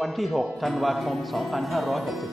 วันที่ 6 ธันวาคม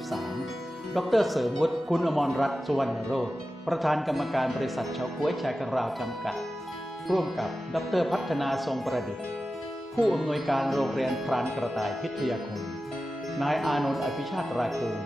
2563 ดรเสริมวุฒิคุณอมรรัตน์สุวรรณโรธประธานกรรมการบริษัทเฉาก้วยชายกังราวจำกัด ร่วมกับดรพัฒนาทรงประดิษฐ์ ผู้อำนวยการโรงเรียนพรานกระต่ายพิทยาคม นายอานนท์อภิชาติราคูล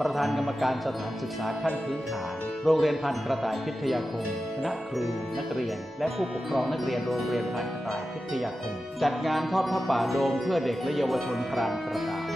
ประธานกรรมการสถานศึกษาขั้นพื้นฐาน โรงเรียนพันกระต่ายพิทยาคม คณะครู นักเรียน และผู้ปกครองนักเรียนโรงเรียนพันกระต่ายพิทยาคม จัดงานทอดผ้าป่าโดมเพื่อเด็กและเยาวชนพรานกระต่าย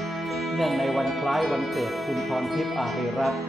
เนื่องในวันคล้ายวันเกิดคุณพรทิพย์อารีรัตน์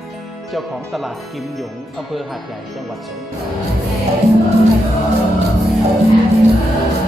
เจ้าของตลาดกิมหยงอำเภอหาดใหญ่จังหวัดสงขล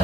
า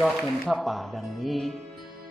ยอดเงินผ้าป่าดังนี้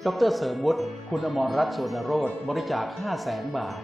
ดรเสริมวุฒิคุณอมรรัตน์สวนโรธบริจาค 5 0 0แสนบาท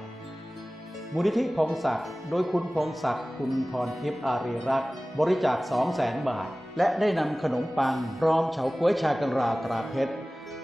มูลนิธิพงศักดิ์โดยคุณพงศักดิ์คุณพรทิพย์อารีรัตน์บริจาค 2 0 0แสนบาท และได้นำขนมปัง พร้อมเฉาก๊วยชากังราตราเพชร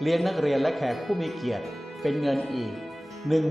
เลี้ยงนักเรียนและแขกผู้มีเกียรติ เป็นเงินอีก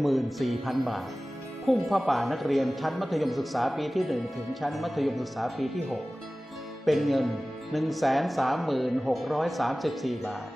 14,000 บาทพุ่มผ้าป่านักเรียนชั้นมัธยมศึกษาปีที่ 1 ถึงชั้นมัธยมศึกษาปีที่ 6 เป็นเงิน 136,34 บาท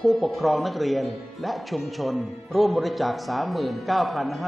ผู้ปกครองนักเรียนและชุมชน ร่วมบริจาค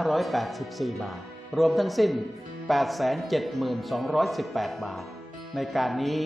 39,584 บาท รวมทั้งสิ้น 872,218 บาท ในการนี้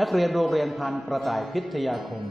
นักเรียนโรงเรียนพันกระต่ายพิทยาคม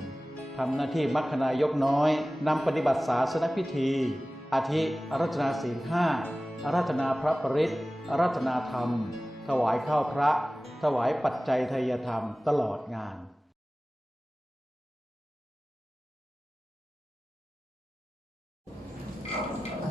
ทำหน้าที่มัคคณายกน้อยนำปฏิบัติศาสนพิธี อาทิอารัธนาศีลห้าอารัธนาพระปริตรอารัธนาธรรม ถวายข้าวพระ ถวายปัจจัยทายธรรมตลอดงาน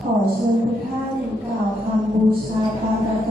ขอเชิญทุกท่านกล่าวคำบูชาพระ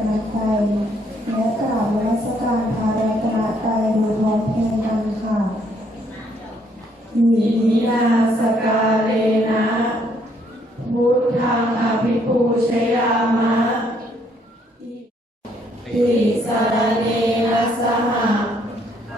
อิสรเนนะสหะ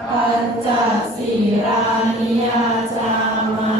ปัญจศีรานิยาจามะ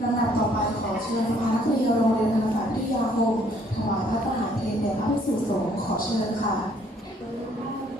ลำดับต่อไปขอเชิญคณะนักเรียนโรงเรียนธรรมศาสตร์พิทยาคมถวายพระทหารเพลแด่พระภิกษุสงฆ์ขอเชิญค่ะ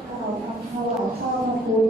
กล่าวคำถวายข้าวพระพุทธ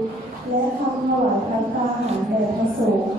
และคำถวายพระกาหารแด่พระสงฆ์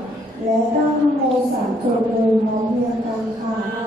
และตั้งนโมสามจบเลยน้อมเรียงกันค่ะ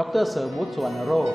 ดรเสริมวุฒิสวนโรธ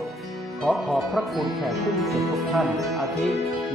ขอขอบพระคุณแขกผู้มีเกียรติทุกท่าน อาทิ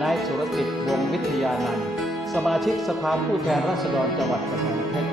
นายสุรติตวงศ์วิทยานันท์สมาชิกสภาผู้แทนราษฎรจังหวัดกำแพงเพชร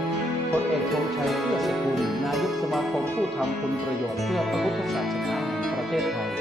พลเอกธงชัยเพื่อสกุล นายกสมาคมผู้ทำคุณประโยชน์เพื่อพระพุทธศาสนาแห่งประเทศไทย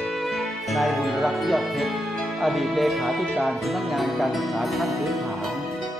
นายบุญรักยอดเพชร อดีตเลขาธิการสำนักงานการศึกษาขั้นพื้นฐาน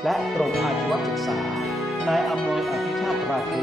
และกรมอาชีวศึกษา นายอำนวยอภิชาติราชู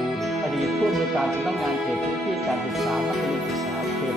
ดีตผู้อำนวยการสำนักงานเขตพื้นที่การศึกษามัธยมศึกษาเขต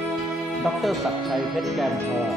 41ดรศักดิ์ชัยเพชรแกมทอง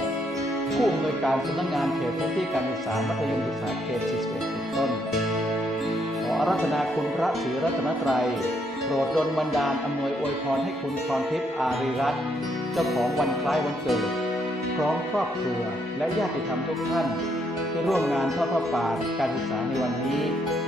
ผู้อำนวยการสำนักงานเขตพื้นที่การศึกษามัธยมศึกษาเขต41เป็นต้น ขออารัธนาคุณพระศรีรัตนตรัยโปรดดลบันดาลอำนวยอวยพรให้คุณพรทิพย์อารีรัตน์เจ้าของวันคล้ายวันเกิด พร้อมครอบครัวและญาติธรรมทุกท่านที่ร่วมงานทอดพระป่าการศึกษาในวันนี้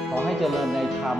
ขอให้เจริญในธรรม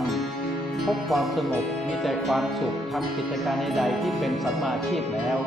บความสงบมีแต่ความสุขทำกิจการใดๆที่เป็นสัมมาชีพแล้ว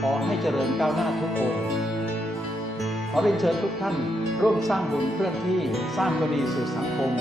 ขอให้เจริญก้าวหน้าทุกคนขอเรียนเชิญทุกท่านร่วมสร้างบุญเคลื่อนที่สร้างก็ดีสู่สังคม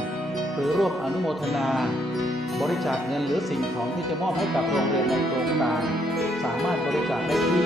หรือร่วมอนุโมทนา บริจาคเงินหรือสิ่งของที่จะมอบให้กับโรงเรียนในโครงการ สามารถบริจาคได้ที่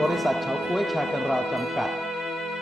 บริษัทเฉาก้วยชากันราวจำกัด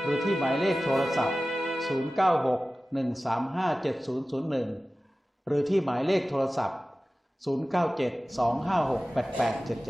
หรือที่หมายเลขโทรศัพท์ 096-135-7001 หรือที่หมายเลขโทรศัพท์ 097-256-8877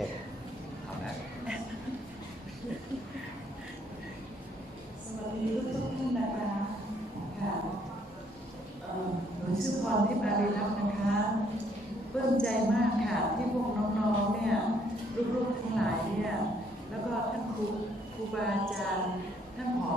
สวัสดีทุกท่านนะคะค่ะเอ่อหนูชื่อพรทิพย์อารีรัตน์นะคะปลื้มใจมากค่ะ ที่พวกน้องๆ เนี่ยลูกๆ ทั้งหลายเนี่ย แล้วก็ท่านครูครูบาอาจารย์ ท่านผอ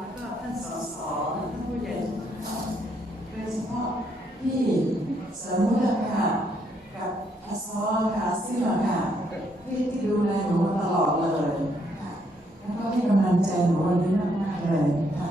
แล้วก็ท่านสสท่านผู้ใหญ่ทุกท่านโดยเฉพาะ พี่สมุทรค่ะ กับอาซอค่ะซิ่งค่ะที่ที่ดูแลหนูตลอดเลยค่ะ แล้วก็ให้กำลังใจหนูวันนี้มากๆเลยค่ะ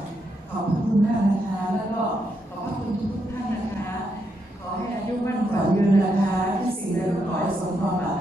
ขอบพระคุณมากนะคะ แล้วก็ขอบพระคุณทุกท่านนะคะ ขอให้อายุมั่นขวัญยืนนะคะที่สิ่งใดก็ขอให้สมความปรารถนา